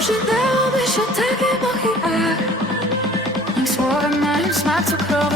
Że dałoby się back? moje ach Nim słowem moim to cukrowy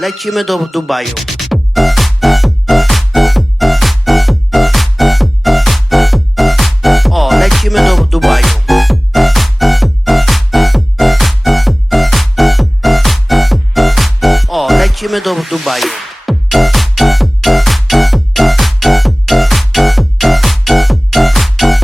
lecimy do Dubaju. O, lecimy do Dubaju. O, lecimy do Dubaju.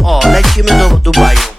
O, lecimy do Dubaju.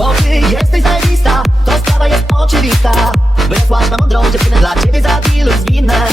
Bo ty jesteś zajebista To sprawa jest oczywista Wysłać na mądrą dziewczynę dla ciebie za ilu zginę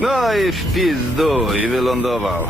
No i w pizdu i wylądował.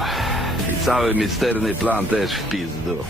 I cały misterny plan też w pizdu.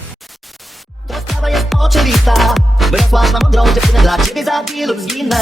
To sprawa jest oczywista Wysłać na mądrą dziewczynę dla ciebie za ilu zginę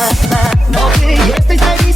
Bo ty jesteś zajebista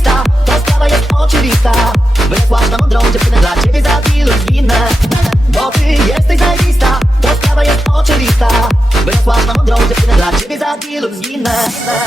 dla ciebie za ilu zginę.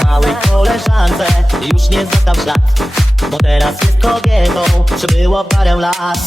Małej koleżance już nie został ślad. Bo teraz jest kobietą Przybyło parę lat?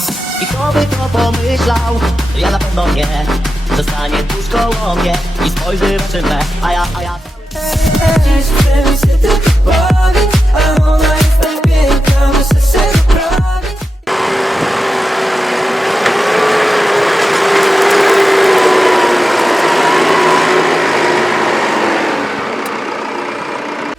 I kto by to pomyślał? Ja na pewno nie. Zostanie tuż koło mnie I spojrzy w oczy me. A ja, a ja Dziś się tylko A ona